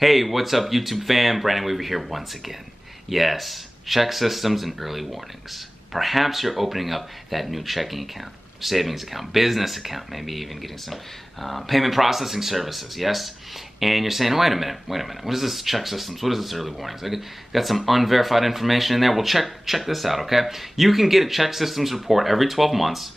Hey, what's up YouTube fam? Brandon Weaver here once again. Yes, ChexSystems and early warnings. Perhaps you're opening up that new checking account, savings account, business account, maybe even getting some uh, payment processing services, yes? And you're saying, oh, wait a minute, wait a minute, what is this ChexSystems? What is this early warnings? I got some unverified information in there. Well, check, check this out, okay? You can get a ChexSystems report every 12 months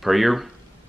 per your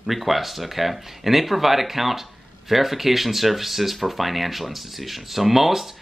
request, okay? And they provide account verification services for financial institutions. So most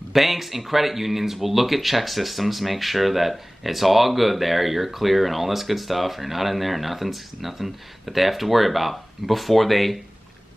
banks and credit unions will look at ChexSystems, make sure that it's all good there, you're clear and all this good stuff, you're not in there, nothing's nothing that they have to worry about before they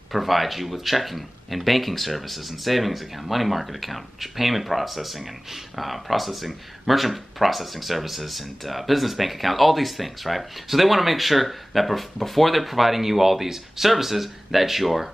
provide you with checking and banking services and savings account, money market account, payment processing and uh, processing, merchant processing services and uh, business bank account, all these things, right? So they want to make sure that before they're providing you all these services that you're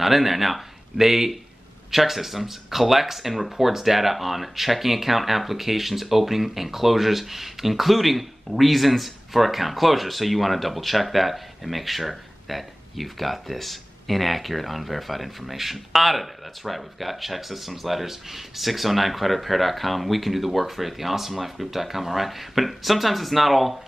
not in there. Now, they ChexSystems collects and reports data on checking account applications opening and closures including reasons for account closure so you want to double check that and make sure that you've got this inaccurate unverified information out of there. That's right we've got ChexSystems letters 609creditrepair.com we can do the work for you at theawesomelifegroup.com all right? But sometimes it's not all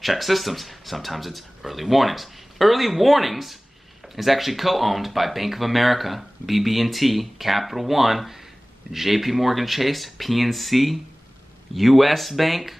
ChexSystems. Sometimes it's early warnings. Early warnings is actually co-owned by Bank of America, BB&T, Capital One, JP Morgan Chase, PNC, US Bank,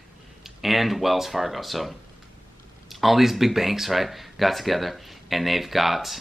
and Wells Fargo. So all these big banks, right, got together and they've got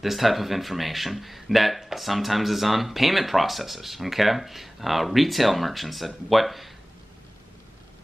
this type of information that sometimes is on payment processors, okay? Uh, retail merchants that what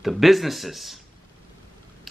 the businesses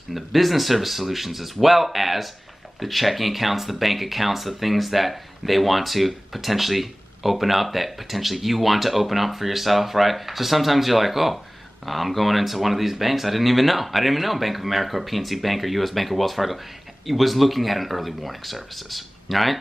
and the business service solutions as well as the checking accounts, the bank accounts, the things that they want to potentially open up that potentially you want to open up for yourself, right? So sometimes you're like, oh, I'm going into one of these banks. I didn't even know. I didn't even know Bank of America or PNC Bank or US Bank or Wells Fargo was looking at an early warning services, right?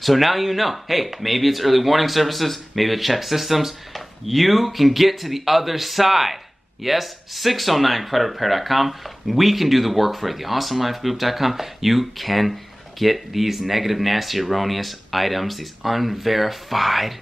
So now you know, hey, maybe it's early warning services, maybe it's ChexSystems. You can get to the other side Yes, 609creditrepair.com. We can do the work for you. TheAwesomeLifeGroup.com. You can get these negative, nasty, erroneous items, these unverified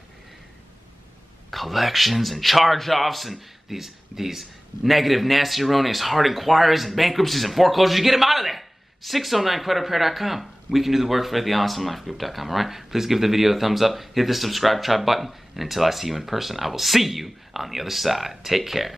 collections and charge-offs and these, these negative, nasty, erroneous hard inquiries and bankruptcies and foreclosures. You get them out of there. 609creditrepair.com. We can do the work for you TheAwesomeLifeGroup.com, all right? Please give the video a thumbs up, hit the subscribe tribe button, and until I see you in person, I will see you on the other side. Take care.